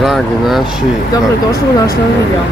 dragi naši. Dobrodošli u naš novi video.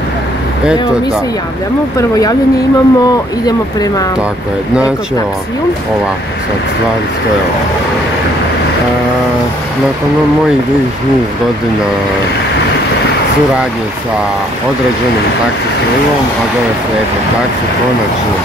Eto Evo mi da. se javljamo, prvo javljanje imamo, idemo prema Tako je, znači ovako, ovako, sad stvari stoje ovako. E, nakon mojih dugih niz godina suradnje sa određenim taksi službom, a zove se Eko Taksi, konačno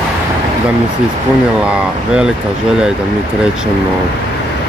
da mi se ispunila velika želja i da mi krećemo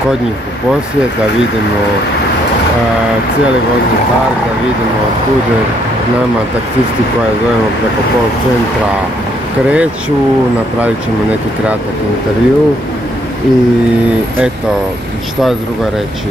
kod njih u posjet, da vidimo cijeli vozni park, da vidimo otkud nama taksisti koje zovemo preko call centra kreću, napravit ćemo neki kratak intervju i eto, šta drugo reći,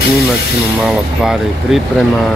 snimat ćemo malo stvari priprema,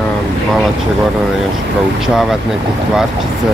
malo će Gordana još proučavat neke stvarčice,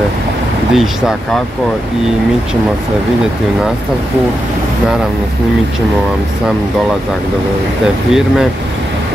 di šta kako i mi ćemo se vidjeti u nastavku. Naravno snimit ćemo vam sam dolazak do te firme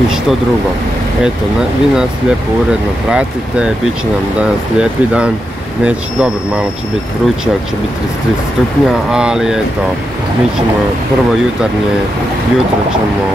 i što drugo. Eto, na- vi nas lijepo uredno pratite, bit će nam danas lijepi dan. Neće, dobro, malo će biti vruće, ali će biti 33 stupnja, ali eto, mi ćemo prvo jutarnje, jutro ćemo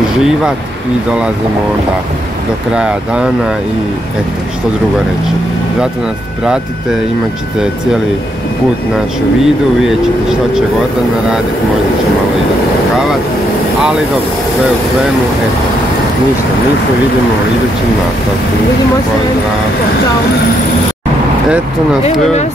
uživat i dolazimo onda do kraja dana i eto, što drugo reći. Zato nas pratite, imat ćete cijeli put naš u vidu, vidjet ćete što će Gordana raditi, možda će malo i doskavat, ali dobro, sve u svemu, eto, ništa, mi se vidimo u idućem nastavku. Vidimo se. Ćao. Eto nas, Evo ljudi. nas,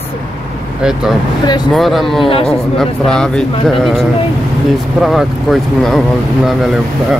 Eto, Prešli moramo napraviti Margetićeve. ispravak koji smo nav- naveli u e,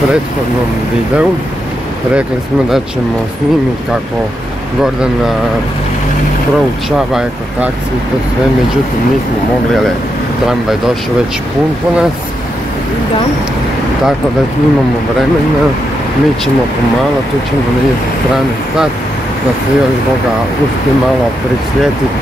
prethodnom videu. Rekli smo da ćemo snimiti kako Gordana proučava eko taksi i to sve, međutim nismo mogli je tramvaj došao već pun po nas. Da. Tako da imamo vremena, mi ćemo pomalo, tu ćemo sa strane stat, da se još Boga uspije malo prisjetiti,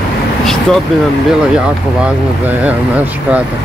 što bi nam bilo jako važno za jedan naš kratak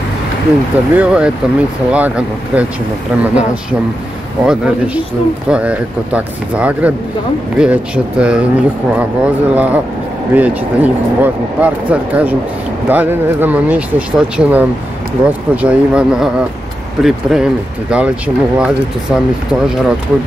intervju. Eto, mi se lagano krećemo prema Da. našem odredištu, to je Eko Taksi Zagreb. Da. Vidjet ćete njihova vozila, vidjet ćete njihov vozni park, sad kažem, dalje ne znamo ništa što će nam gospođa Ivana pripremiti, da li ćemo ulaziti u sami stožar, otkud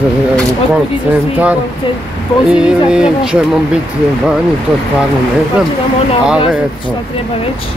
se u call svi centar, ili ćemo biti vani, to stvarno ne Pa znam, ali eto, šta treba reći,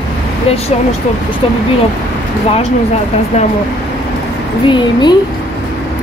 reći ono što, što bi bilo važno za, da znamo vi i mi.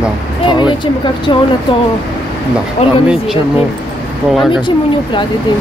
da, E, ali, vidjet ćemo kako će ona to, da, a mi organizirati. ćemo a mi ćemo nju pratiti.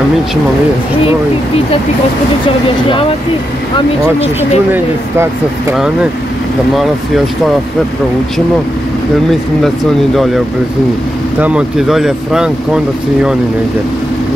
A mi ćemo vidjeti I što pi- pitati, gospođu će objašnjavati, a mi ćemo Hoćeš tu negdje stati sa strane, da malo si još to sve proučimo, jer mislim da su oni dolje u blizini. Tamo ti je dolje Frank, onda su i oni negdje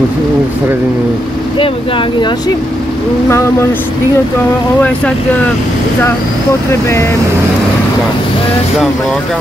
u, u sredini. Evo, dragi naši, malo možeš dignuti, ovo, ovo je sad e, za potrebe Da, e, za vloga,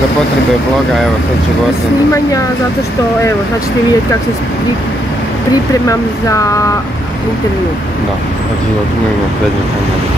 za potrebe vloga, evo sad će Gordon. snimanja, zato što, evo, sad ćete vidjeti kako se pri- pripremam za intervju. Da, život nema prednju kameru.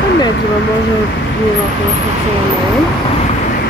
Pa ne treba, može da se cijelo.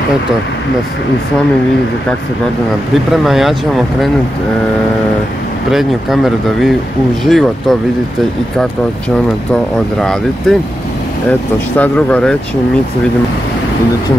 Eto, da s- i sami vidite kako se Gordana priprema, ja ću vam okrenuti prednju kameru da vi uživo to vidite i kako će ona to odraditi. Eto, šta drugo reći, mi se vidimo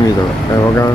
videu. Evo ga,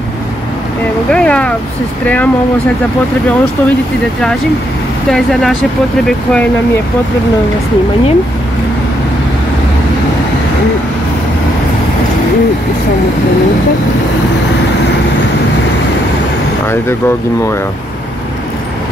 Evo ga, ja se spremam ovo sad za potrebe, ono što vidite da tražim, to je za naše potrebe koje nam je potrebno za snimanje. Samo trenutak. ajde Gogi moja.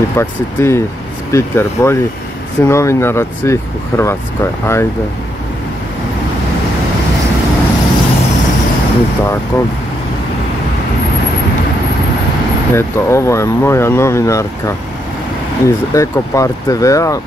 Ipak si ti speaker bolji, si novinar od svih u Hrvatskoj, ajde. I tako. Eto, ovo je moja novinarka iz Ekopar TV-a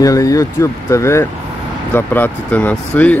ili YouTube TV, da pratite nas svi.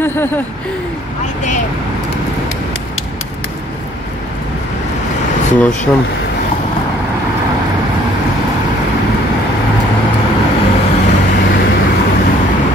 Slušam.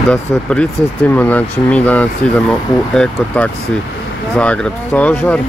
Da se prisjetimo, znači mi danas idemo u Eko Taksi Zagreb Stožar.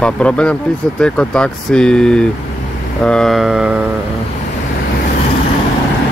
Pa probaj nam pisati eko taksi e,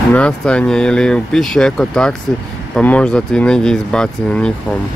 nastajanje ili upiši eko taksi pa možda ti negdje izbaci na njihovom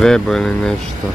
webu ili nešto.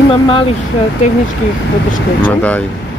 Ima malih e, tehničkih podrškeća. Ma daj.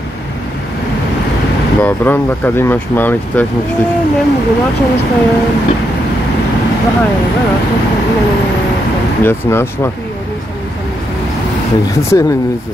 Dobro, onda kad imaš malih tehničkih... Ne, ne mogu naći ono što je... Aha, sam- ne, ne, ne, ne, Jesi našla? nisam, nisam, nisam, nisam. Jesi ili nisi?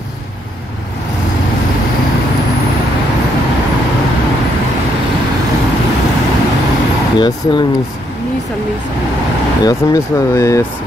Jesi ili nisi? Nisam, nisam. Ja sam mislila da jesi.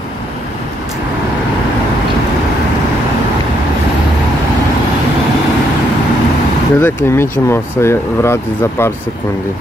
Rekli, mi ćemo se vratiti za par sekundi.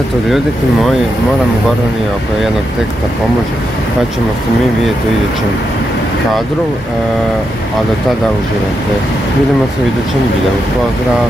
Eto, ljudiki moji, moram Gordani oko jednog teksta pomoći, pa ćemo se mi vidjeti u idućem kadru, e, a do tada uživajte. Vidimo se u idućem videu. Pozdrav!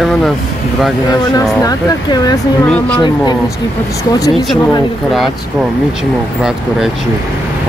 Evo nas, dragi Evo naši nas opet. natrag, evo ja sam imala malih tehničkih poteškoća, Mi nisam ćemo mogla nikako naći. ukratko, mi ćemo ukratko reći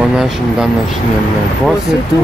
o našem današnjem posjetu.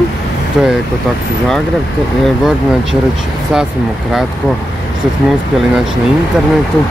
To je Eko Taksi Zagreb. E, Gordana će reći sasvim ukratko što smo uspjeli naći na internetu.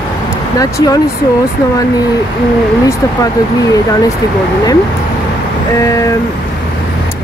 Znači oni su osnovani u listopadu 2011. godine. Em,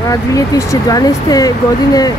a 2012. godine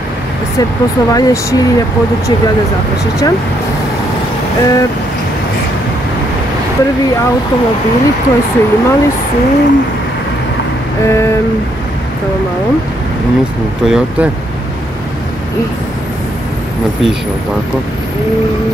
se poslovanje širi na područje grada Zaprešića. E, prvi automobili koji su imali su samo malo Mislim Toyota. Napiše tako.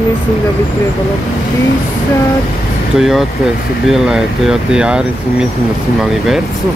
Mislim da bi trebalo pisati Toyote su bile Toyota Yaris i mislim da su imali Versu.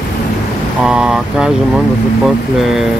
A kažem onda su poslije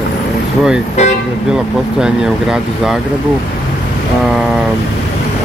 svojih kako je bilo postojanje u gradu Zagrebu a,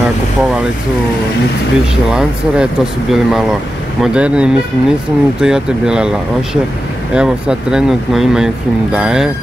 a, kupovali su Mitsubishi Lancere, to su bili malo moderni, mislim nisu ni Toyota bile loše. Evo sad trenutno imaju Hyundai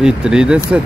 i 30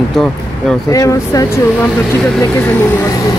i to, evo sad ću... Evo sad ću vam pročitati neke zanimljivosti.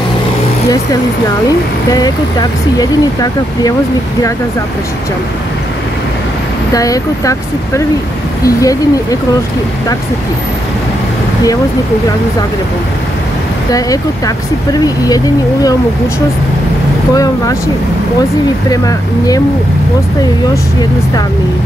Jeste li znali da je Eko Taksi jedini takav prijevoznik grada Zaprešića? Da je Eko Taksi prvi i jedini ekološki taksi prijevoznik u gradu Zagrebu. Da je Eko Taksi prvi i jedini uveo mogućnost kojom vaši pozivi prema njemu postaju još jednostavniji.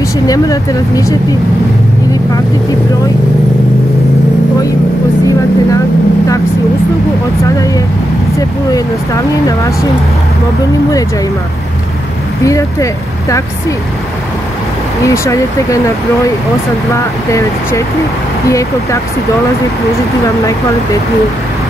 Više ne morate razmišljati ili pamtiti broj kojim pozivate na taksi uslugu, od sada je sve puno jednostavnije na vašim mobilnim uređajima. Birate taksi ili šaljete ga na broj 8294 i Eko taksi dolazi pružiti vam najkvalitetniju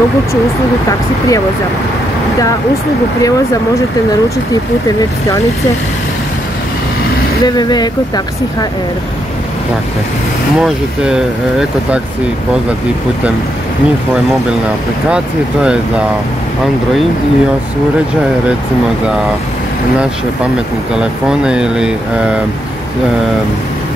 moguću uslugu taksi prijevoza. Da uslugu prijevoza možete naručiti putem web stranice www.ekotaksi.hr Dakle, možete e, Eko Taksi pozvati putem njihove mobilne aplikacije, to je za Android i iOS uređaje, recimo za naše pametne telefone ili e, e,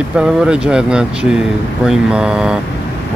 iPad uređaje, znači kojima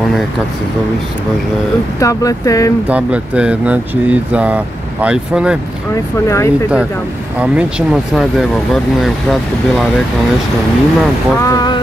one, kak se zove, su bože, Tablete, tablete, znači i za iPhone. iPhone, I iPad, tako. da. A mi ćemo sad, evo, Gordana je ukratko bila rekla nešto o njima, poslije, A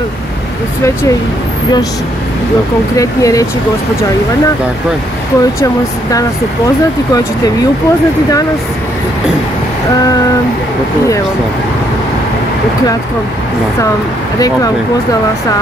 sve će još konkretnije reći gospođa Ivana, tako je, koju ćemo danas upoznati, koju ćete vi upoznati danas. Ehm, I evo, ukratko sam rekla, upoznala sa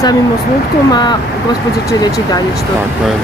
samim osnutkom, a gospođa će reći dalje što, Tako je.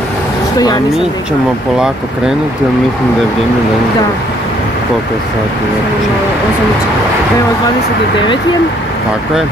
što ja A nisam mi rekla. ćemo polako krenuti, jer mislim da je vrijeme da ne Da. koliko je sati Samo Evo 29 je, Tako je.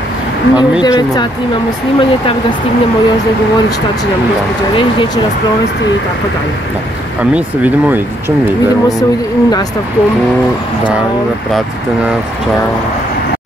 A mi u mi 9 ćemo, sati imamo snimanje, tako da stignemo još dogovoriti šta će nam Da. gospođa reći, gdje će nas provesti i tako dalje. da. A mi se vidimo u idućem videu. Vidimo se u, u nastavku. U, da, da pratite nas, čao.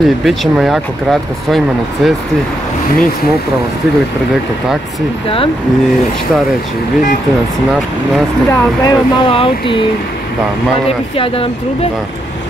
I bit ćemo jako kratko, stojimo na cesti, mi smo upravo stigli pred Eko taksi Da. i šta reći, vidite nas na nastavku. Da, evo malo auti, Da, malo ne bih htjela da nam trube. da.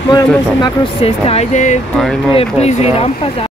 Moramo se to. maknuti s ceste, Da. ajde, tu, je blizu i rampa,